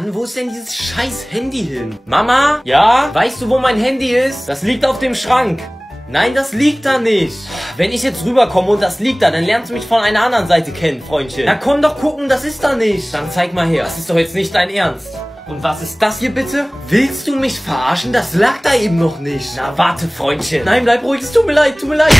Mann, wo ist denn dieses scheiß Handy hin? Mama? Ja? Weißt du, wo mein Handy ist? Das liegt auf dem Schrank. Nein, das liegt da nicht. Wenn ich jetzt rüberkomme und das liegt da, dann lernst du mich von einer anderen Seite kennen, Freundchen. Na komm doch gucken, das ist da nicht. Dann zeig mal her. Das ist doch jetzt nicht dein Ernst. Und was ist das hier bitte? Willst du mich verarschen? Das lag da eben noch nicht. Na warte, Freundchen. Nein, bleib ruhig, es tut mir leid, tut mir leid.